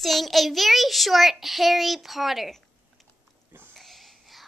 sing a very short Harry Potter.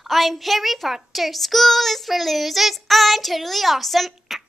I'm Harry Potter. School is for losers. I'm totally awesome.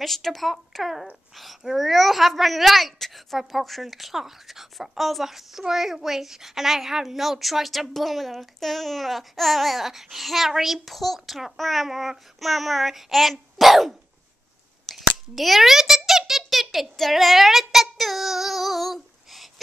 Mr. Potter, you have been late for potion class for over three weeks, and I have no choice but to blow uh, Harry Potter, and boom!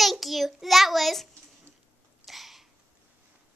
Thank you. That was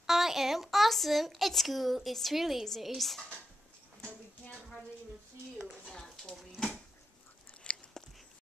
I am awesome at school. It's for losers.